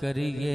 करिए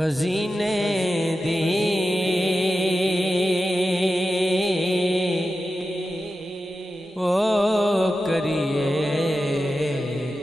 खजीने दी। ओ करिए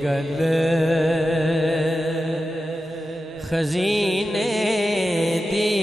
गल। खजीने दी।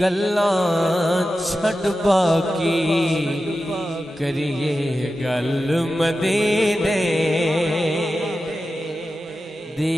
गल्लां छड़ बाकी करिए गल मदीने। दे।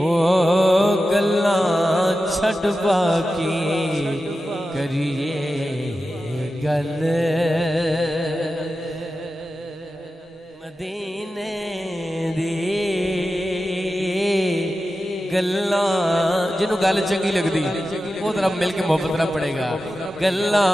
ओ गल्ला बाकी करिए गल। मदीने दे। गल्ला, जिन्हों गल चंकी लगती वो तरह मिलके मोहब्बत ना पड़ेगा गल्ला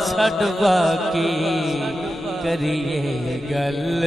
छट बाकी करिए गल।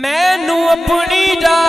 मैनू अपनी डा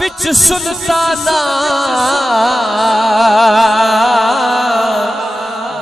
बिच सुनता ना।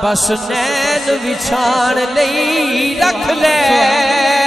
बस नैन विछाण नहीं रख लै।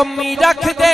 ਕਮੀ ਰੱਖਦੇ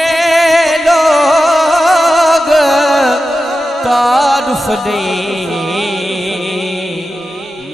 ਲੋਗ ਤਾਰਫ ਲਈ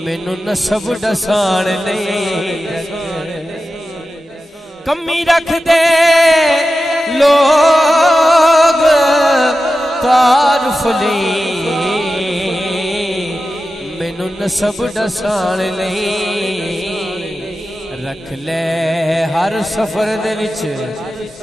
ਮੈਨੂੰ ਨਸਬ ਡਸਾਣ ਲਈ ਕਮੀ ਰੱਖਦੇ ਲੋਗ ਤਾਰਫ ਲਈ ਮੈਨੂੰ ਨਸਬ ਡਸਾਣ ਲਈ रख ले हर सफ़र दे विच।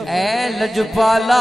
ऐ लजपाला,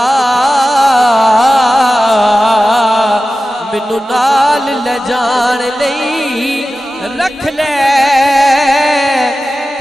मैनू नाल ले जान लई रख ले।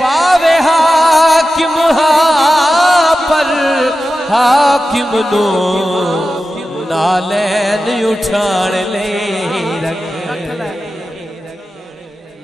पावे हाकिम हा पर हाकिम नो नालैन उठान ले रख। ले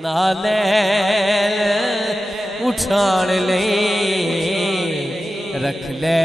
नालैन उठान ले रख ले।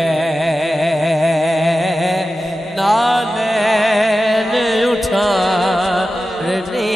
नानैन उठान ले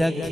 रख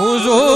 हुजूर।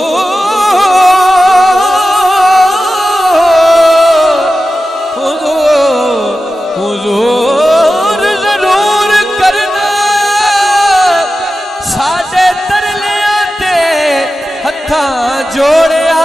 था जोड़िया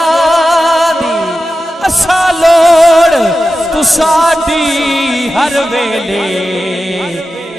असा लोड़ तुसाडी हर वेले।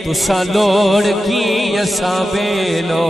तुसा लोड़ की असा बेलो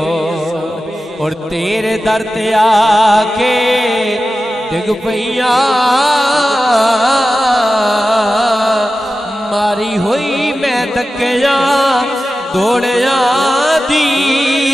और तेरे दर ते आके डिग पैया मारी हुई मैं तकिया, दौड़िया दी।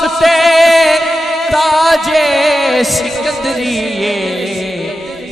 वास्ते ताजे सिकंदरिए।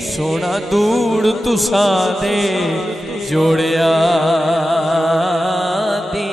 सोना दूड़ तुसा दे जोड़िया दी।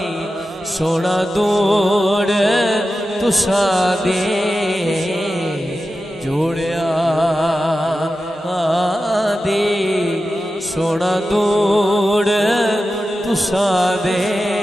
सोना दूड़ तुसा दे जोड़िया दी। सोना दूड़ तुसा दे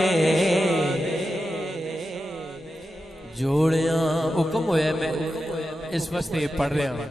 इस वास्ते पढ़ रहा वा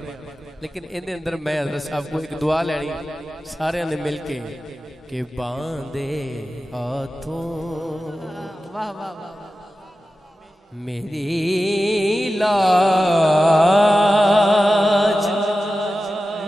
लेकिन इन अंदर मैं हज़रत साहब को एक दुआ लैनी, सारे ने मिल के बांधे हाथों वाह मेरी लाज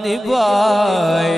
निभाए,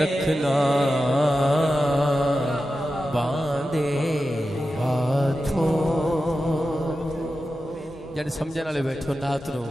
रखना जड़े समझने वाले बैठो नात रो।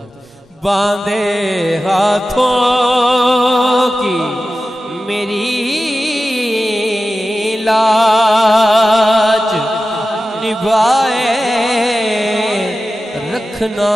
बांधे हाथों की मेरी लाज निभाए रखना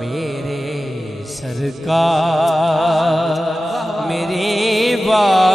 मेरे सरकार, मेरे बा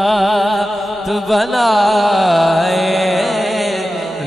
बात बनाए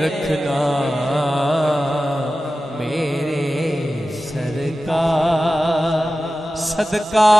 रखना मेरे सरकार सदका।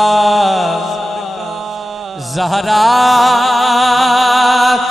जहरा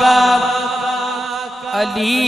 का अली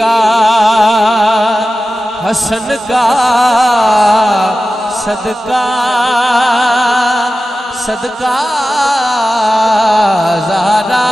का। हसन का सदका। सदका जहरा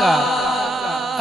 का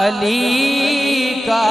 अली का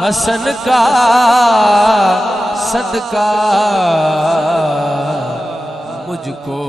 हसन का सदका मुझको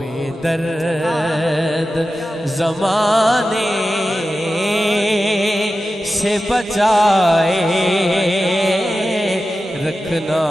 बेदर्द जमाने से बचाए रखना।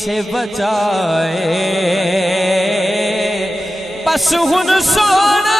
से बचाए। बस हुन सोना,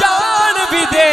जान भी दे।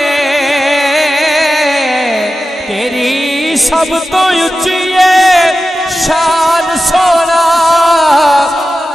तेरी सब तो उच्ची है, शान सोना।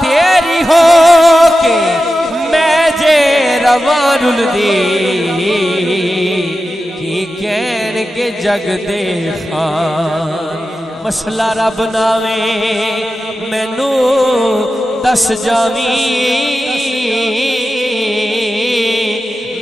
तेरी हो के मैं जे रवानुल दी। की कहन के जग दे खान। मसला रब नावे, मैनू दस जावी।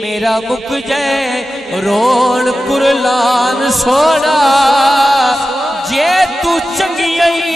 मेरा मुक जय रोण कुरलान सोना, जे तू चंगियाई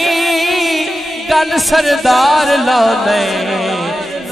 गल सरदार लाने,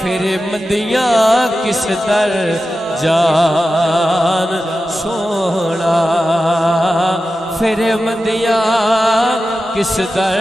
फिर मंदिया किस दर जान सोना। फिर मंदियाँ किस दर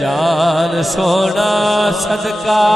जान सोना सदका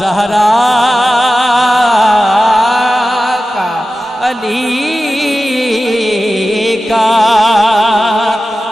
जहरा का, अली का,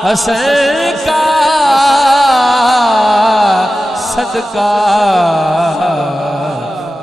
हसन का सदका।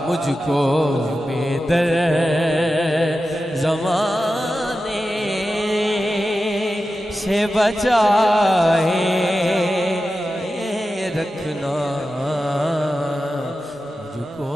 मुझको बेदर जमाने से बचाए। रखना मुझको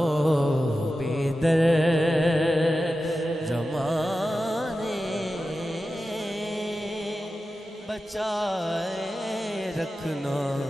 बेदर जमाने। बचाए रखना।